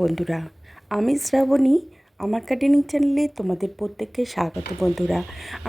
বন্ধুরা, আমি শ্রাবণী, আমার গার্ডেনিং চ্যানেলে তোমাদের প্রত্যেককে স্বাগত বন্ধুরা।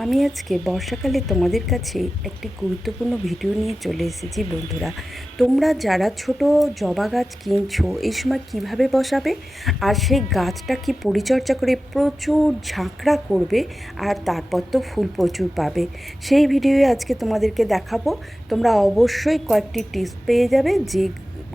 আমি আজকে বর্ষাকালে তোমাদের কাছে একটি গুরুত্বপূর্ণ ভিডিও নিয়ে চলে এসেছি বন্ধুরা। তোমরা যারা ছোট জবা গাছ কিনছো, এই সময় কীভাবে বসাবে? আর সেই গাছটা কি পরিচর্যা করে প্রচুর ঝাঁকড়া করবে? আর তারপর তো ফুল প্রচুর পাবে। সেই ভিডিওয়ে আজকে তোমাদেরকে দেখাবো। তোমরা অবশ্যই কয়েকটি টিপস পেয়ে যাবে যে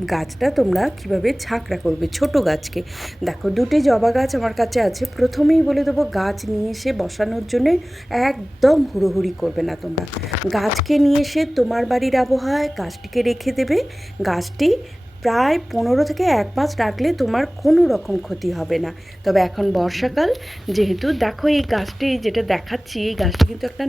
গাছটা তোমরা কীভাবে ঝাঁকড়া করবে ছোট গাছকে। দেখো, দুটি জবা গাছ আমার কাছে আছে। প্রথমেই বলে দেবো, গাছ নিয়ে এসে বসানোর জন্য একদম হুড়োহুড়ি করবে না তোমরা। গাছকে নিয়ে এসে তোমার বাড়ির আবহাওয়ায় গাছটিকে রেখে দেবে। গাছটি প্রায় পনেরো থেকে এক মাস রাখলে তোমার কোনো রকম ক্ষতি হবে না। তবে এখন বর্ষাকাল, যেহেতু দেখো এই গাছটি যেটা দেখাচ্ছি, এই গাছটি কিন্তু একটা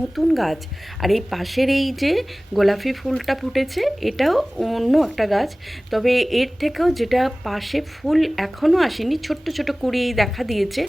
নতুন গাছ। আর এই পাশের এই যে গোলাপি ফুলটা ফুটেছে, এটাও অন্য একটা গাছ। তবে এর থেকেও যেটা পাশে ফুল এখনও আসেনি, ছোট্ট ছোট কুড়ি দেখা দিয়েছে।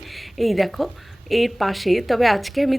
এই দেখো এর পাশে। তবে আজকে আমি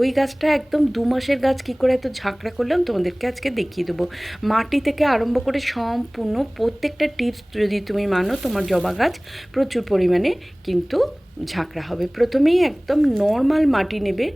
ওই গাছটা একদম দু মাসের গাছ কী করে এত ঝাঁকড়া করলাম তোমাদেরকে আজকে দেখিয়ে দেবো। মাটি থেকে আরম্ভ করে সম্পূর্ণ প্রত্যেকটা টিপস যদি তুমি মানো, তোমার জবা গাছ প্রচুর পরিমাণে কিন্তু ঝাঁকড়া হবে। প্রথমেই একদম নর্মাল মাটি নেবে।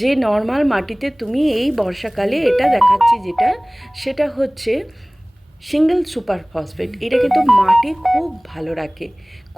যে নর্মাল মাটিতে তুমি এই বর্ষাকালে এটা দেখাচ্ছি যেটা, সেটা হচ্ছে সিঙ্গেল সুপার ফসফেট এটা কিন্তু মাটি খুব ভালো রাখে।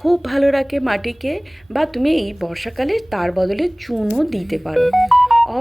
খুব ভালো রাখে মাটিকে বা তুমি এই বর্ষাকালে তার বদলে চুনও দিতে পারো।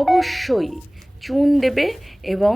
অবশ্যই চুন দেবে এবং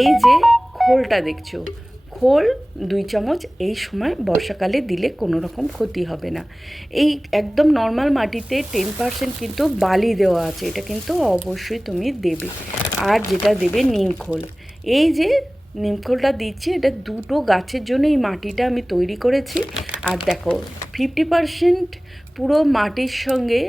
এই যে খোলটা দেখছ, খোল দুই চামচ এই সময় বর্ষাকালে দিলে কোনো রকম ক্ষতি হবে না। এই একদম নর্মাল মাটিতে টেন পার্সেন্ট কিন্তু বালি দেওয়া আছে, এটা কিন্তু অবশ্যই তুমি দেবে। আর যেটা দেবে নিম খোল। এই যে নিমখোলটা দিচ্ছি, এটা দুটো গাছের জন্য এই মাটিটা আমি তৈরি করেছি। আর দেখো ফিফটি পারসেন্ট পুরো মাটির সঙ্গে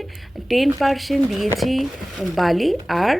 টেন পারসেন্ট দিয়েছি বালি আর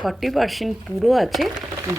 ফর্টি পারসেন্ট পুরো আছে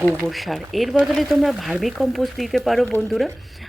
গোবর সার। এর বদলে তোমরা ভার্মি কম্পোস্ট দিতে পারো বন্ধুরা।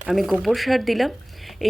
আমি গোবর সার দিলাম।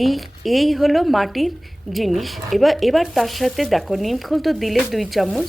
এই এই হলো মাটির জিনিস। এবার এবার তার সাথে দেখো নিমখোল তো দিলে দুই চামচ,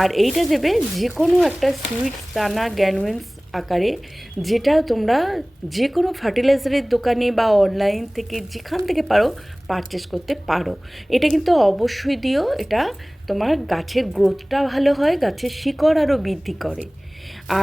আর এইটা দেবে যে কোনো একটা সুইটস, দানা, গ্যানুয়েন্স আকারে, যেটা তোমরা যে কোনো ফার্টিলাইজারের দোকানে বা অনলাইন থেকে যেখান থেকে পারো পারচেস করতে পারো। এটা কিন্তু অবশ্যই দিও, এটা তোমার গাছের গ্রোথটা ভালো হয়, গাছের শিকড় আরও বৃদ্ধি করে।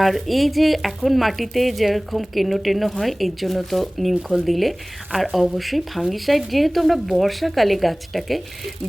আর এই যে এখন মাটিতে যেরকম কেন্ন টেন্ন হয়, এর জন্য তো নিমখোল দিলে। আর অবশ্যই ফাঙ্গিসাইড, যেহেতু আমরা বর্ষাকালে গাছটাকে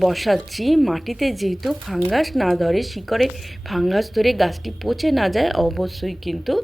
বসাচ্ছি, মাটিতে যেহেতু ফাঙ্গাস না ধরে, শিকড়ে ফাঙ্গাস ধরে গাছটি পচে না যায়, অবশ্যই কিন্তু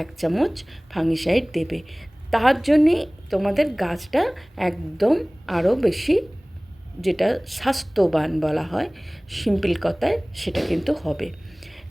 এক চামচ ফাঙ্গিসাইড দেবে। তার জন্যে তোমাদের গাছটা একদম আরও বেশি যেটা স্বাস্থ্যবান বলা হয়, সিম্পল কথায় সেটা কিন্তু হবে।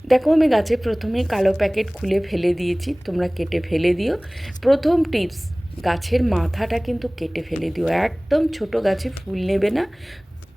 দেখো আমি গাছে প্রথমে কালো প্যাকেট খুলে ফেলে দিয়েছি, তোমরা কেটে ফেলে দিও। প্রথম টিপস, গাছের মাথাটা কিন্তু কেটে ফেলে দিও। একদম ছোট গাছে ফুল নেবে না,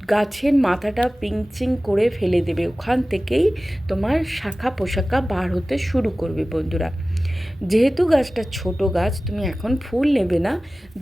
গাছের মাথাটা পিংচিং করে ফেলে দেবে। ওখান থেকেই তোমার শাখা পোশাকা বার হতে শুরু করবে বন্ধুরা। যেহেতু গাছটা ছোট গাছ, তুমি এখন ফুল নেবে না।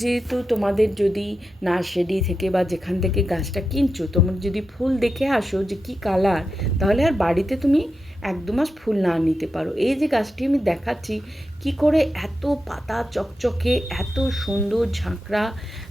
যেহেতু তোমাদের যদি নার্সারি থেকে বা যেখান থেকে গাছটা কিনছো, তোমার যদি ফুল দেখে আসো যে কি কালার, তাহলে আর বাড়িতে তুমি এক দু মাস ফুল না নিতে পারো। এই যে গাছটি আমি দেখাচ্ছি, কি করে এত পাতা চকচকে, এত সুন্দর ঝাঁকড়া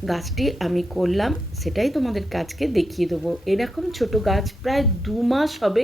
গাছটি আমি করলাম, সেটাই তোমাদের কাজকে দেখিয়ে দেবো। এরকম ছোট গাছ প্রায় দু মাস হবে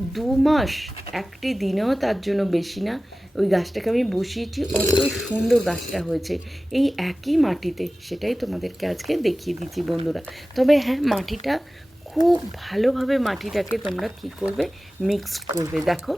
দু মাস, একটি দিনেও তার জন্য বেশি না। ওই গাছটাকে আমি বসিয়েছি, অত সুন্দর গাছটা হয়েছে। এই একই মাটিতে, সেটাই তোমাদেরকে আজকে দেখিয়ে দিচ্ছি বন্ধুরা। তবে হ্যাঁ মাটিটা খুব ভালোভাবে মাটিটাকে তোমরা কি করবে? মিক্স করবে, দেখো।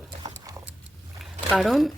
কারণ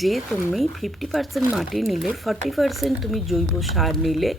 যে তুমি ফিফটি পার্সেন্ট মাটি নিলে ফর্টি পার্সেন্ট তুমি জৈব সার নিলে,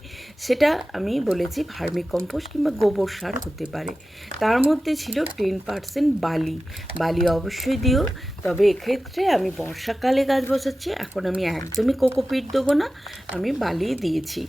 সেটা আমি বলেছি ভার্মি কম্পোস্ট কিংবা গোবর সার হতে পারে। তার মধ্যে ছিল টেন পার্সেন্ট বালি। বালি অবশ্যই দিও, তবে এক্ষেত্রে আমি বর্ষাকালে গাছ বসাচ্ছি, এখন আমি একদমই কোকোপিট দেবো না, আমি বালি দিয়েছি।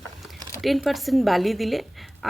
টেন পার্সেন্ট বালি দিলে,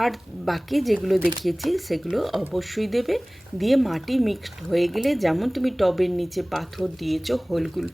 আর বাকি যেগুলো দেখিয়েছি, সেগুলো অবশ্যই দেবে। দিয়ে মাটি মিক্সড হয়ে গেলে, যেমন তুমি টবের নিচে পাথর দিয়েছ, হোলগুলো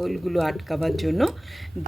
হোলগুলো আটকাবার জন্য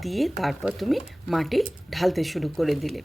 দিয়ে তারপর তুমি মাটি ঢালতে শুরু করে দিলে।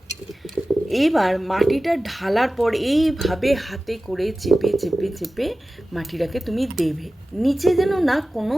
এইবার মাটিটা ঢালার পর এইভাবে হাতে করে চেপে চেপে চেপে মাটিটাকে তুমি দেবে। নিচে যেন না কোনো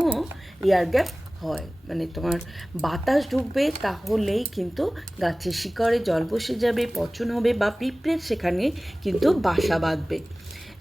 এয়ার গ্যাপ হয় মানে তোমার বাতাস ঢুকবে তাহলেই কিন্তু গাছের শিকড়ে জল বসে যাবে, পচন হবে বা পিঁপড়ের সেখানে কিন্তু বাসা বাঁধবে।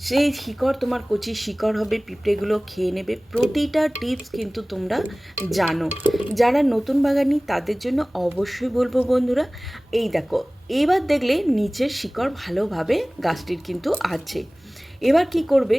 সেই শিকড়, তোমার কচি শিকড় হবে, পিঁপড়েগুলো খেয়ে নেবে। প্রতিটা টিপস কিন্তু তোমরা জানো। যারা নতুন বাগানি, তাদের জন্য অবশ্যই বলব বন্ধুরা, এই দেখো, এবার দেখলে নিচের শিকড় ভালোভাবে গাছটির কিন্তু আছে। এবার কি করবে?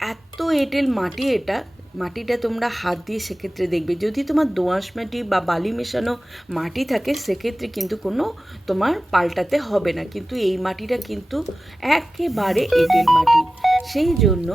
এত এঁটেল মাটি এটা মাটিটা তোমরা হাত দিয়ে সেক্ষেত্রে দেখবে। যদি তোমার দোআঁশ মাটি বা বালি মেশানো মাটি থাকে, সেক্ষেত্রে কিন্তু কোনো তোমার পাল্টাতে হবে না। কিন্তু এই মাটিটা কিন্তু একেবারে এঁটেল মাটি। সেই জন্য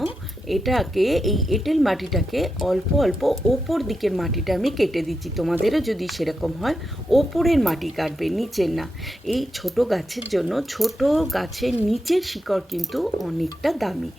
এটাকে, এই এঁটেল মাটিটাকে অল্প অল্প ওপর দিকের মাটিটা আমি কেটে দিচ্ছি। তোমাদেরও যদি সেরকম হয়, ওপরের মাটি কাটবে, নিচের না। এই ছোট গাছের জন্য ছোট গাছের নিচের শিকড় কিন্তু অনেকটা দামি।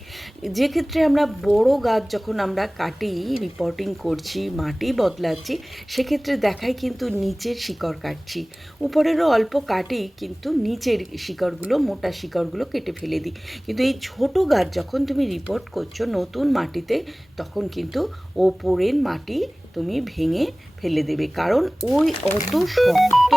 যে ক্ষেত্রে আমরা বড় গাছ যখন আমরা কাটি রিপোর্টিং করছি, মাটি বদলাচ্ছি, সেক্ষেত্রে দেখাই কিন্তু নিচের শিকড় কাটছি। উপরেরও অল্প কাটি, কিন্তু নিচের শিকড়গুলো, মোটা শিকড়গুলো কেটে ফেলে দিই। কিন্তু এই ছোট গাছ যখন তুমি রিপোর্ট করছ নতুন মাটিতে, তখন কিন্তু ওপরের মাটি তুমি ভেঙে ফেলে দেবে। কারণ ওই অত শক্ত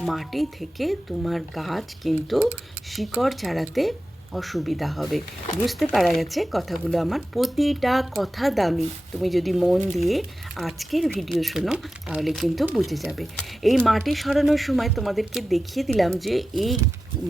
মাটি থেকে তোমার গাছ কিন্তু শিকড় ছাড়াতে অসুবিধা হবে। বুঝতে পারা গেছে কথাগুলো আমার? প্রতিটা কথা দামি। তুমি যদি মন দিয়ে আজকের ভিডিও শোনো, তাহলে কিন্তু বুঝে যাবে। এই মাটি সরানোর সময় তোমাদেরকে দেখিয়ে দিলাম যে এই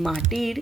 মাটির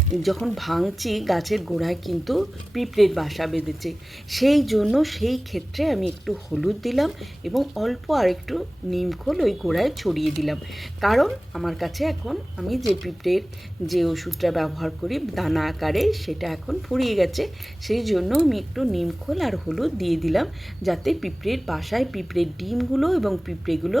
যখন ভাঙছি গাছের গোড়ায় কিন্তু পিঁপড়ের বাসা বেঁধেছে, সেই জন্য সেই ক্ষেত্রে আমি একটু হলুদ দিলাম এবং অল্প আর একটু নিমখোল ওই গোড়ায় ছড়িয়ে দিলাম। কারণ আমার কাছে এখন আমি যে পিঁপড়ের যে ওষুধটা ব্যবহার করি দানা আকারে সেটা এখন ফুরিয়ে গেছে, সেই জন্য আমি একটু নিমখোল আর হলুদ দিয়ে দিলাম যাতে পিঁপড়ের বাসায় পিঁপড়ের ডিমগুলো এবং পিঁপড়েগুলো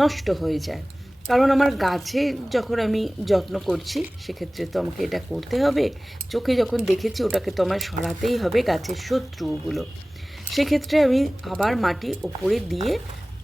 নষ্ট হয়ে যায়। কারণ আমার গাছে যখন আমি যত্ন করছি, সেক্ষেত্রে তো আমাকে এটা করতে হবে। চোখে যখন দেখেছি, ওটাকে তো আমার সরাতেই হবে গাছের শত্রুগুলো। সেক্ষেত্রে আমি আবার মাটি ওপরে দিয়ে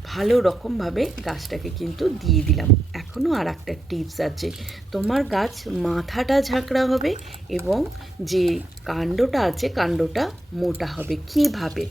ভালো রকমভাবে গাছটাকে কিন্তু দিয়ে দিলাম। এখনও আর একটা টিপস আছে। তোমার গাছ মাথাটা ঝাঁকড়া হবে এবং যে কাণ্ডটা আছে, কাণ্ডটা মোটা হবে। কীভাবে?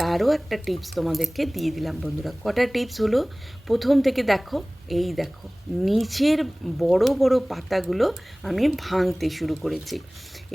তারও একটা টিপস তোমাদেরকে দিয়ে দিলাম, বন্ধুরা। কটা টিপস হলো? প্রথম থেকে দেখো, এই দেখো, নিচের বড় বড় পাতাগুলো আমি ভাঙতে শুরু করেছি।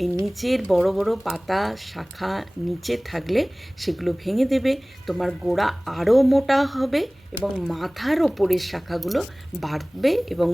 এই নিচের বড় বড় পাতা শাখা নিচে থাকলে সেগুলো ভেঙে দেবে, তোমার গোড়া আরও মোটা হবে এবং মাথার ওপরের শাখাগুলো বাড়বে এবং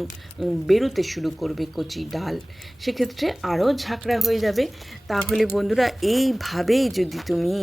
বেরোতে শুরু করবে কচি ডাল। সেক্ষেত্রে আরও ঝাঁকড়া হয়ে যাবে। তাহলে বন্ধুরা, এইভাবেই যদি তুমি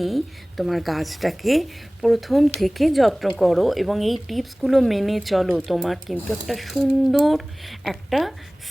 তোমার গাছটাকে প্রথম থেকে যত্ন করো এবং এই টিপসগুলো মেনে চলো, তোমার কিন্তু একটা সুন্দর একটা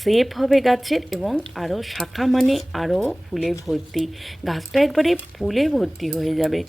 সেপ হবে গাছের এবং আরও শাখা মানে আরও ফুলে ভর্তি। গাছটা একবারে ফুলে ভর্তি হয়ে যাবে।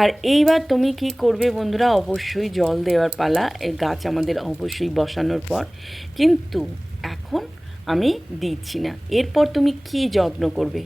আর এইবার তুমি কি করবে বন্ধুরা, অবশ্যই জল দেওয়ার পালা এই গাছ আমাদের অবশ্যই বসানোর পর। কিন্তু এখন আমি দিচ্ছি না। এরপর তুমি কি যত্ন করবে?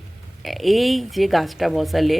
এই যে গাছটা বসালে,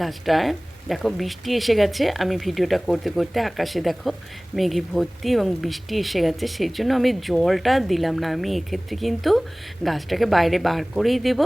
গাছটায়, দেখো বৃষ্টি এসে গেছে, আমি ভিডিওটা করতে করতে আকাশে দেখো মেঘে ভর্তি এবং বৃষ্টি এসে গেছে, সেই জন্য আমি জলটা দিলাম না, আমি এক্ষেত্রে কিন্তু গাছটাকে বাইরে বার করেই দেব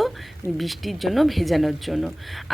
বৃষ্টির জন্য, ভেজানোর জন্য।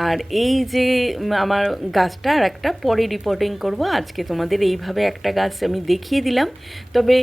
আর এই যে আমার গাছটা আর একটা পরে রিপোর্টিং করব, আজকে তোমাদের এইভাবে একটা গাছ আমি দেখিয়ে দিলাম। তবে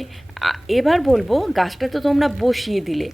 এবার বলব, গাছটা তো তোমরা বসিয়ে দিলে,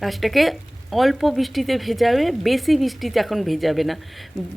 গাছটাকে অল্প বৃষ্টিতে ভেজাবে, বেশি বৃষ্টিতে এখন ভেজাবে না।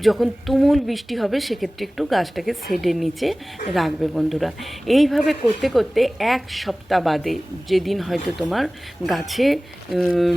যখন তুমুল বৃষ্টি হবে, সেক্ষেত্রে একটু গাছটাকে শেডের নিচে রাখবে বন্ধুরা। এইভাবে করতে করতে এক সপ্তাহ বাদে যেদিন হয়তো তোমার গাছে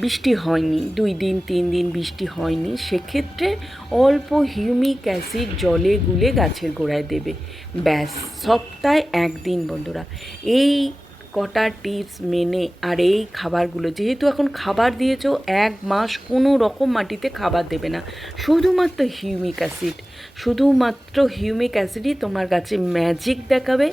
বৃষ্টি হয়নি, দুই দিন, তিন দিন বৃষ্টি হয়নি, সেক্ষেত্রে অল্প হিউমিক অ্যাসিড জলে গুলে গাছের গোড়ায় দেবে। ব্যাস, সপ্তাহে একদিন বন্ধুরা। এই কটা টিপস মেনে আর এই খাবারগুলো, যেহেতু এখন খাবার দিয়েছ, এক মাস কোনো রকম মাটিতে খাবার দেবে না। শুধুমাত্র হিউমিক অ্যাসিড, শুধুমাত্র হিউমিক অ্যাসিডই তোমার গাছে ম্যাজিক দেখাবে,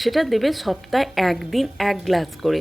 সেটা দেবে সপ্তাহে একদিন এক গ্লাস করে।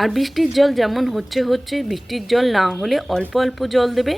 আর বৃষ্টির জল যেমন হচ্ছে হচ্ছে, বৃষ্টির জল না হলে অল্প অল্প জল দেবে।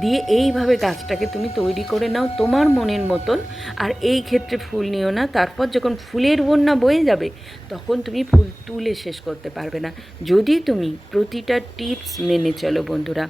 দিয়ে এইভাবে গাছটাকে তুমি তৈরি করে নাও তোমার মনের মতন। আর এই ক্ষেত্রে ফুল নিও না। তারপর যখন ফুলের বন্যা বয়ে যাবে, তখন তুমি ফুল তুলে শেষ করতে পারবে না। যদি তুমি প্রতিটা টিপস মেনে চলো বন্ধুরা।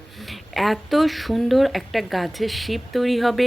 এত সুন্দর একটা গাছের শিপ তৈরি হবে।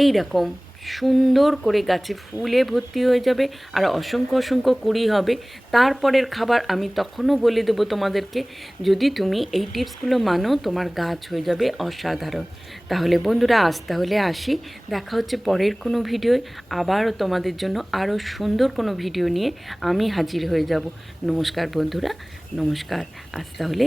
এই রকম সুন্দর করে গাছে ফুলে ভর্তি হয়ে যাবে আর অসংখ্য অসংখ্য কুড়ি হবে। তারপরের খাবার আমি তখনও বলে দেবো তোমাদেরকে, যদি তুমি এই টিপসগুলো মানো, তোমার গাছ হয়ে যাবে অসাধারণ। তাহলে বন্ধুরা, আজ তাহলে আসি। দেখা হচ্ছে পরের কোনো ভিডিওয়। আবারও তোমাদের জন্য আরও সুন্দর কোনো ভিডিও নিয়ে আমি হাজির হয়ে যাব। নমস্কার বন্ধুরা, নমস্কার। আজ তাহলে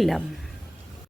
এলাম।